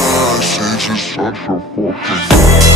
Yeah, she's just such a fucking